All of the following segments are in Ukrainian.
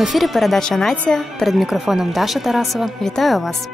В ефірі передача Нація перед мікрофоном Даша Тарасова. Вітаю вас.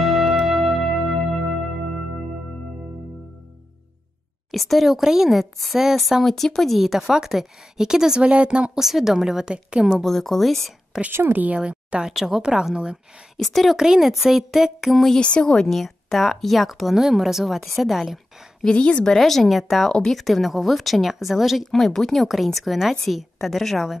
Історія України це саме ті події та факти, які дозволяють нам усвідомлювати, ким ми були колись, про що мріяли та чого прагнули. Історія України це й те, ким ми є сьогодні, та як плануємо розвиватися далі. Від її збереження та об'єктивного вивчення залежить майбутнє української нації та держави.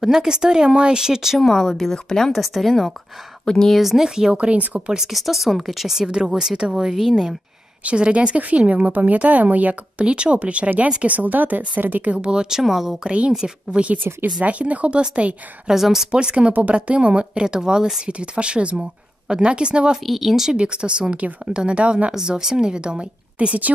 Однак історія має ще чимало білих плям та сторінок. Однією з них є українсько польські стосунки часів Другої світової війни. Ще з радянських фільмів ми пам'ятаємо, як пліч опліч радянські солдати, серед яких було чимало українців, вихідців із західних областей, разом з польськими побратимами рятували світ від фашизму. Однак існував і інший бік стосунків, донедавна зовсім невідомий. Тисячі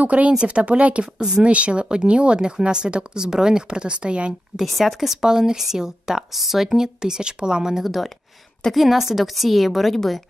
українців та поляків знищили одні одних внаслідок збройних протистоянь, десятки спалених сіл та сотні тисяч поламаних доль. Такий наслідок цієї боротьби.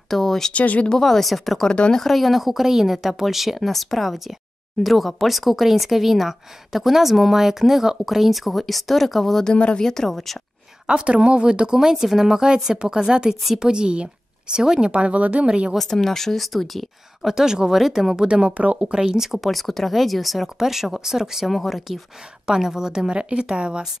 То що ж відбувалося в прикордонних районах України та Польщі насправді? Друга польсько-українська війна. Таку назву має книга українського історика Володимира В'ятровича. Автор мовою документів намагається показати ці події. Сьогодні пан Володимир є гостем нашої студії. Отож, говорити ми будемо про українську польську трагедію 41-47 років. Пане Володимире, вітаю вас.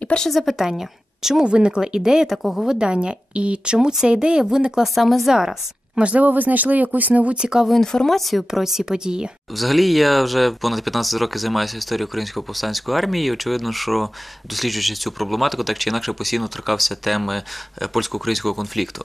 І перше запитання: чому виникла ідея такого видання, і чому ця ідея виникла саме зараз? Можливо, ви знайшли якусь нову цікаву інформацію про ці події? Взагалі, я вже понад 15 років займаюся історією української повстанської армії. і Очевидно, що досліджуючи цю проблематику, так чи інакше постійно торкався теми е, польсько-українського конфлікту.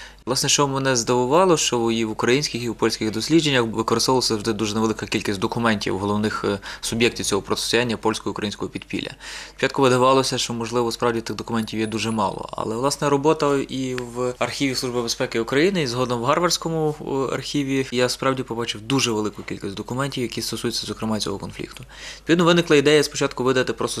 Власне, що мене здивувало, що і в українських, і в польських дослідженнях використовувалася завжди дуже невелика кількість документів головних е, суб'єктів цього протистояння польсько-українського підпілля. Спочатку видавалося, що можливо справді тих документів є дуже мало. Але власне робота і в архіві Служби безпеки України, і згодом в Гарвардському е, архіві я справді побачив дуже велику кількість документів, які стосуються зокрема цього конфлікту. Відповідно, виникла ідея спочатку видати просто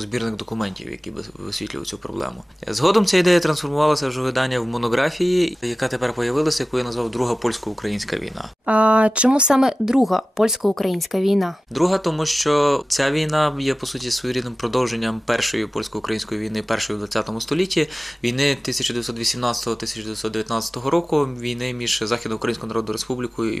збірник документів, які би висвітлювали цю проблему. Згодом ця ідея трансформувалася вже видання в монографії, яка тепер появилася, яку я назвав Друга польсько-українська війна. А чому саме друга польсько-українська війна? Друга, тому що ця війна є по суті своєрідним продовженням першої польсько-української війни, першої в ХХ столітті, війни 1918-1919 року, війни між Західноукраїнською Народною Республікою і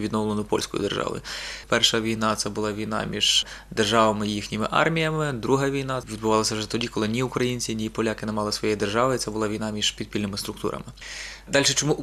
відновленою польською державою. Перша війна це була війна між державами і їхніми арміями. Друга війна відбувалася вже тоді, коли ні українці, ні поляки не мали своєї держави. Це була війна між підпільними структурами. Далі, чому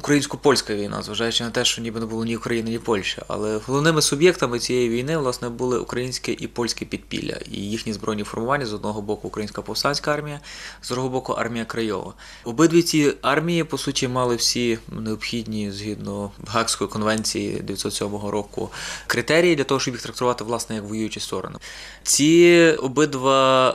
українсько-польська війна, зважаючи на те, що ніби не було ні України, ні Польщі, але головними суб'єктами цієї війни власне були українське і польське підпілля і їхні збройні формування з одного боку Українська повстанська армія, з другого боку армія Крайова. Обидві ці армії по суті мали всі необхідні згідно Гаагської конвенції 907 року критерії для того, щоб їх трактувати власне як воюючі сторони. Ці обидва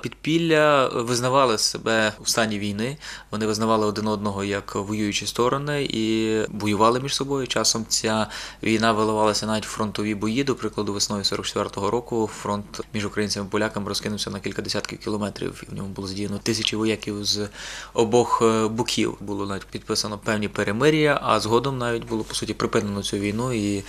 підпілля визнавали себе у стані війни. Вони визнавали один одного як воюючі сторони і воювали між собою. Часом ця війна виливалася навіть в фронтові бої. До прикладу, весною 44-го року фронт між українцями і поляками розкинувся на кілька десятків кілометрів. В ньому було задіяно тисячі вояків з обох е, боків. Було навіть підписано певні перемир'я, а згодом навіть було по суті припинено цю війну, і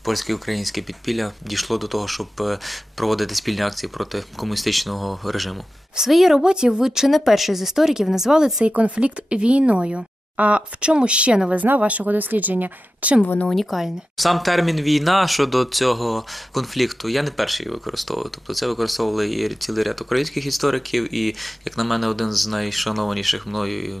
польське українське підпілля дійшло до того, щоб е, проводити спільні акції проти комуністичного режиму. В своїй роботі ви чи не перший з істориків назвали цей конфлікт війною. А в чому ще новизна вашого дослідження? Чим воно унікальне? Сам термін війна щодо цього конфлікту я не перший використовую. Тобто це використовували і цілий ряд українських істориків, і, як на мене, один з найшанованіших мною,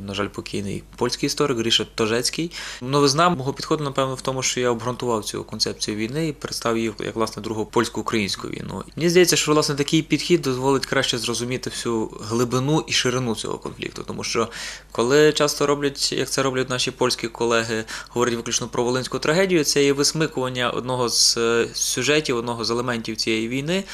на жаль, покійний польський історик Рішет Тожецький. Новизна мого підходу, напевно, в тому, що я обґрунтував цю концепцію війни і представив її як власне другу польсько-українську війну. Мені здається, що власне такий підхід дозволить краще зрозуміти всю глибину і ширину цього конфлікту, тому що коли часто роблять, як це роблять наші польські колеги, говорять виключно про Волинську трагедію, це є висмикування одного з е, сюжетів, одного з елементів цієї війни,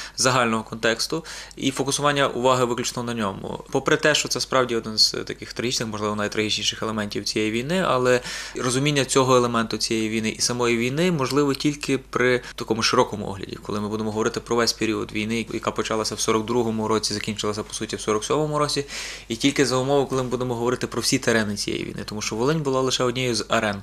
загального контексту, і фокусування уваги виключно на ньому. Попри те, що це справді один з таких трагічних, можливо, найтрагічніших елементів цієї війни, але розуміння цього елементу цієї війни і самої війни можливо тільки при такому широкому огляді, коли ми будемо говорити про весь період війни, яка почалася в 42-му році, закінчилася по суті в 47-му році, і тільки за умови, коли ми будемо говорити про всі терени цієї війни, тому що Волинь була лише однією з арен,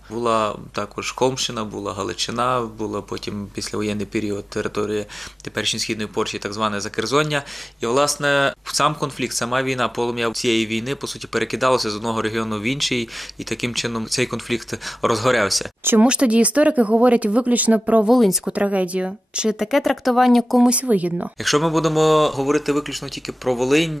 була так також Холмщина, була Галичина, була потім післявоєнний період території теперішньої східної Польщі, так зване Закерзоння. І власне сам конфлікт, сама війна, полум'я цієї війни по суті перекидалося з одного регіону в інший, і таким чином цей конфлікт розгорявся. Чому ж тоді історики говорять виключно про волинську трагедію? Чи таке трактування комусь вигідно? Якщо ми будемо говорити виключно тільки про Волинь,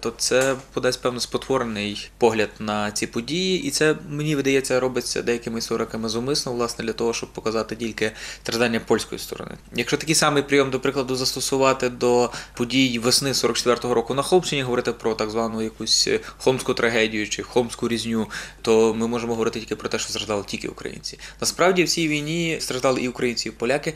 то це подасть певно спотворений погляд на ці події, і це мені видається робиться деякими істориками зумисно, власне, для того, щоб показати тільки страждання польської сторони. Якщо такий самий прийом, до прикладу, застосувати до подій весни 44-го року на Холмщині, говорити про так звану якусь холмську трагедію чи холмську різню, то ми можемо говорити тільки про те, що страждали тільки українці. Насправді в цій війні страждали і українці, і поляки,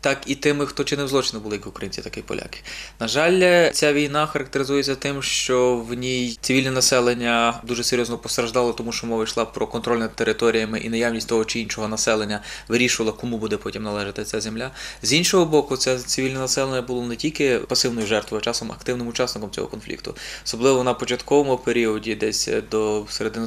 так і тими, хто чинив злочини, були як українці, так і поляки. На жаль, ця війна характеризується тим, що в ній цивільне населення дуже серйозно постраждало, тому що мова йшла про контроль над територіями і наявність того чи іншого населення вирішувала, кому буде потім належати ця земля. З іншого боку, це цивільне населення було не тільки пасивною жертвою, а часом активним учасником цього конфлікту, особливо на початковому періоді, десь до середини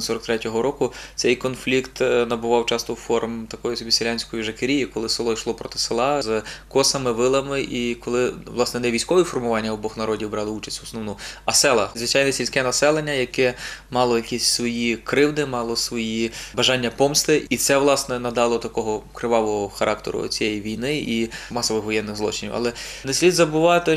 43-го року, цей конфлікт е, набував часто форм такої собі селянської жакерії, коли село йшло проти села з косами, вилами, і коли власне не військові формування обох народів брали участь в основну, а села, звичайне сільське населення, яке мало якісь свої кривди, мало свої бажання помсти, і це власне надало такого кривавого характеру цієї війни і масових воєнних злочинів. Але не слід забувати,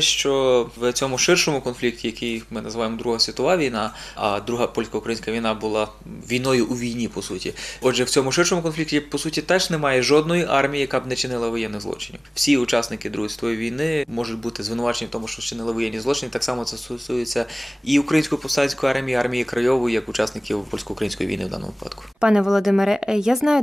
що в цьому ширшому конфлікті, який ми називаємо Друга світова війна, а друга польсько-українська війна була війною у війні, по суті. Отже, в цьому ширшому конфлікті по суті теж немає жодної армії, яка б не чинила воєнних злочинів. Всі учасники Другої світової війни можуть бути звинувачені в тому, що чинили воєнні злочини. Так само це стосується і української повстанської армії, армії Крайової, як учасників польсько-української війни в даному випадку. Пане Володимире, я знаю,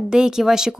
деякі ваші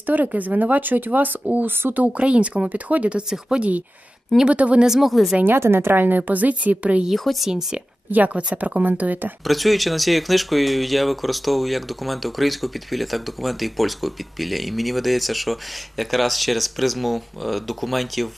колеги-історики звинувачують вас у суто українському підході до цих подій, нібито ви не змогли зайняти нейтральної позиції при їх оцінці. Як ви це прокоментуєте? Працюючи над цією книжкою, я використовую як документи українського підпілля, так і документи і польського підпілля. І мені видається, що якраз через призму е, документів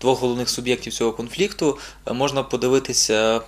двох головних суб'єктів цього конфлікту е, можна подивитися е,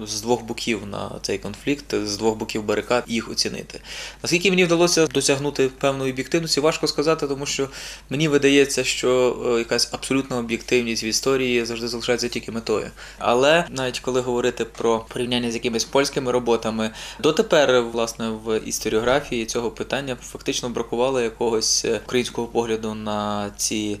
з двох боків на цей конфлікт, з двох боків барикад і їх оцінити. Наскільки мені вдалося досягнути певної об'єктивності, важко сказати, тому що мені видається, що якась абсолютна об'єктивність в історії завжди залишається тільки метою. Але навіть коли говорити про порівняння з якимись польськими роботами. Дотепер, власне, в історіографії цього питання фактично бракувало якогось е, українського погляду на ці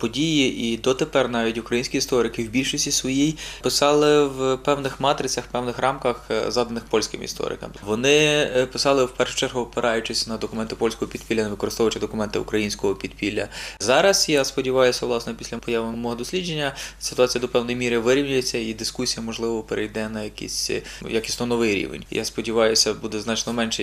події, і дотепер навіть українські історики в більшості своїй писали в певних матрицях, певних рамках, е, заданих польським історикам. Вони е, писали в першу чергу, опираючись на документи польського підпілля, не використовуючи документи українського підпілля. Зараз я сподіваюся, власне, після появи мого дослідження ситуація до певної міри вирівнюється, і дискусія можливо перейде на якісь якісно новий рівень. Я сподіваюся, буде значно менше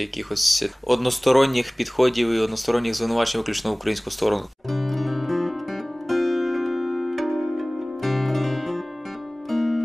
якихось односторонніх підходів і односторонніх звинувачень виключно в українську сторону.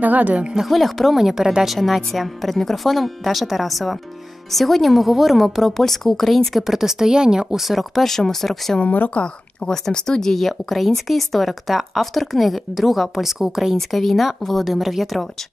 Нагадую, на хвилях променя передача Нація перед мікрофоном Даша Тарасова. Сьогодні ми говоримо про польсько-українське протистояння у 41-47 роках. Гостем студії є український історик та автор книги Друга польсько-українська війна Володимир В'ятрович.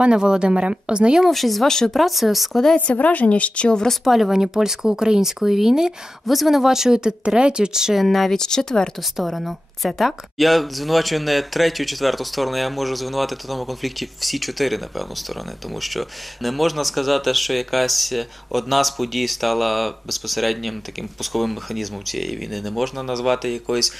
Пане Володимире, ознайомившись з вашою працею, складається враження, що в розпалюванні польсько-української війни ви звинувачуєте третю чи навіть четверту сторону. Це так? Я звинувачую не третю, четверту сторону. Я можу звинуватити тому конфлікті всі чотири, напевно, сторони, тому що не можна сказати, що якась одна з подій стала безпосереднім таким пусковим механізмом цієї війни. Не можна назвати якоїсь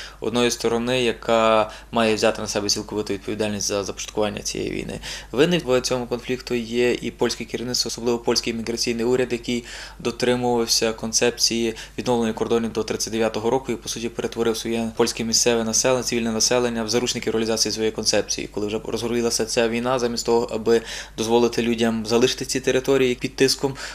одної сторони, яка має взяти на себе цілковиту відповідальність за започаткування цієї війни. Винник в цьому конфлікту є і польське керівництво, особливо польський міграційний уряд, який дотримувався концепції відновлення кордонів до 39-го року і по суті перетворив своє польське місцеве населення, цивільне населення в заручники реалізації своєї концепції, коли вже розгорілася ця війна, замість того, аби дозволити людям залишити ці території під тиском,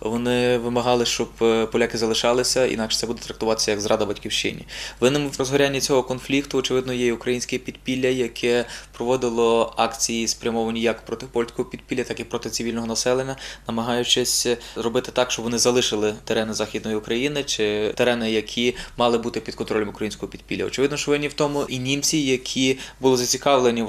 вони вимагали, щоб е, поляки залишалися, інакше це буде трактуватися як зрада батьківщині. Винним в розгорянні цього конфлікту, очевидно, є українське підпілля, яке проводило акції, спрямовані як проти польського підпілля, так і проти цивільного населення, намагаючись робити так, щоб вони залишили терени західної України чи терени, які мали бути під контролем українського підпілля. Очевидно, що винні в тому тому і німці, які були зацікавлені в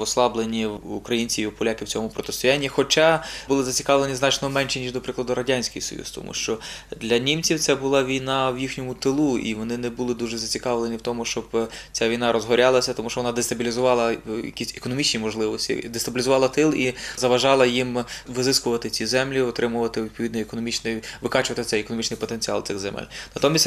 ослабленні українців і поляків в цьому протистоянні, хоча були зацікавлені значно менше ніж, до прикладу, радянський союз, тому що для німців це була війна в їхньому тилу, і вони не були дуже зацікавлені в тому, щоб ця війна розгорялася, тому що вона дестабілізувала якісь економічні можливості, дестабілізувала тил і заважала їм визискувати ці землі, отримувати відповідний економічний, викачувати цей економічний потенціал цих земель. Натомість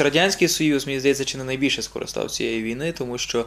радянський союз мені здається, чи не найбільше скористав цієї війни, тому що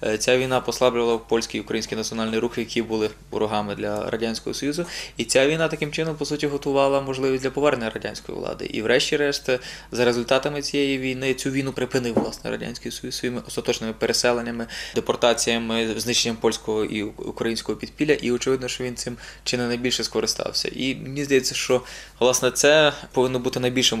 ця війна послаблювала польський і український національний рух, які були ворогами для радянського союзу, і ця війна таким чином по суті готувала можливість для повернення радянської влади. І, врешті-решт, за результатами цієї війни цю війну припинив власне радянський союз своїми остаточними переселеннями, депортаціями, знищенням польського і українського підпілля. І очевидно, що він цим чи не найбільше скористався. І мені здається, що власне це повинно бути найбільшим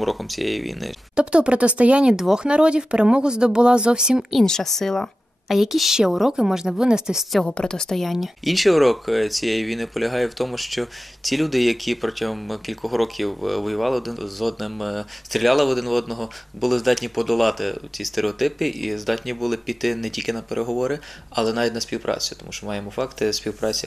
уроком цієї війни. Тобто, у протистоянні двох народів перемогу здобула зовсім інша сила. А які ще уроки можна винести з цього протистояння? Інший урок е, цієї війни полягає в тому, що ті люди, які протягом кількох років е, воювали один з одним, е, стріляли в один в одного, були здатні подолати ці стереотипи і здатні були піти не тільки на переговори, але навіть на співпрацю, тому що маємо факти співпраці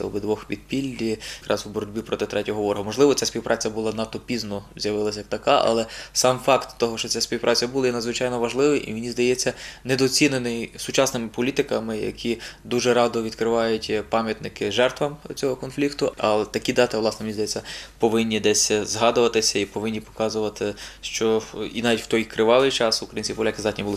обидвох підпіллі якраз у боротьбі проти третього ворога. Можливо, ця співпраця була надто пізно з'явилася як така, але сам факт того, що ця співпраця була, є надзвичайно важливий і мені здається недоцінений сучасними політиками політиками, які дуже радо відкривають пам'ятники жертвам цього конфлікту. Але такі дати, власне, мені здається, повинні десь згадуватися і повинні показувати, що і навіть в той кривавий час українці поляки здатні були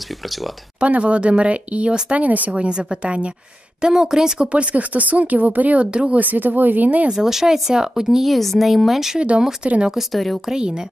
співпрацювати. Пане Володимире, і останнє на сьогодні запитання. Тема українсько-польських стосунків у період Другої світової війни залишається однією з найменш відомих сторінок історії України.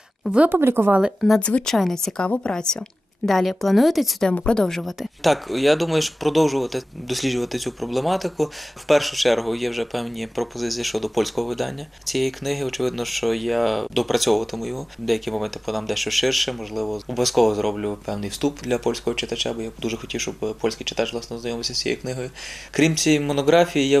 Ви опублікували надзвичайно цікаву працю. Далі плануєте цю тему продовжувати? Так, я думаю, що продовжувати досліджувати цю проблематику. В першу чергу є вже певні пропозиції щодо польського видання цієї книги. Очевидно, що я допрацьовуватиму його. Деякі моменти подам дещо ширше, можливо, обов'язково зроблю певний вступ для польського читача, бо я дуже хотів, щоб польський читач власне знайомився з цією книгою. Крім цієї монографії, я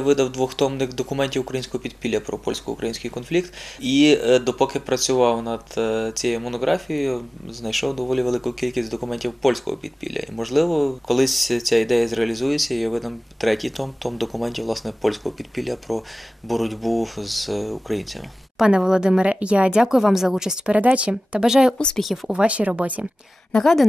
видав двохтомних документів українського підпілля про польсько-український конфлікт. І е, допоки працював над е, цією монографією, знайшов доволі велику кількість документів документів польського підпілля. І можливо, колись ця ідея зреалізується, і я видам третій том, том документів власне польського підпілля про боротьбу з українцями. Пане Володимире, я дякую вам за участь в передачі та бажаю успіхів у вашій роботі. Нагадую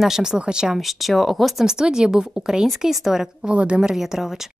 нашим слухачам, що гостем студії був український історик Володимир В'ятрович.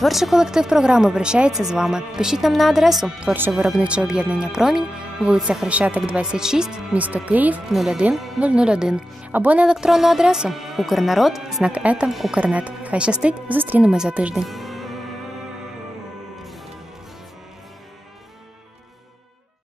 Творчий колектив програми прощається з вами. Пишіть нам на адресу творче виробниче об'єднання Промінь, вулиця Хрещатик, 26, місто Київ 01001 або на електронну адресу Укрнарод, знак ета, Укрнет. Хай щастить, зустрінемось за тиждень.